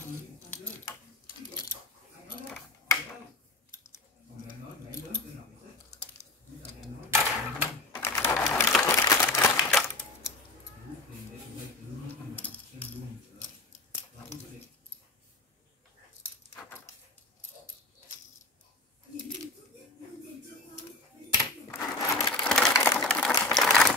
Hallelujah.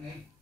that name.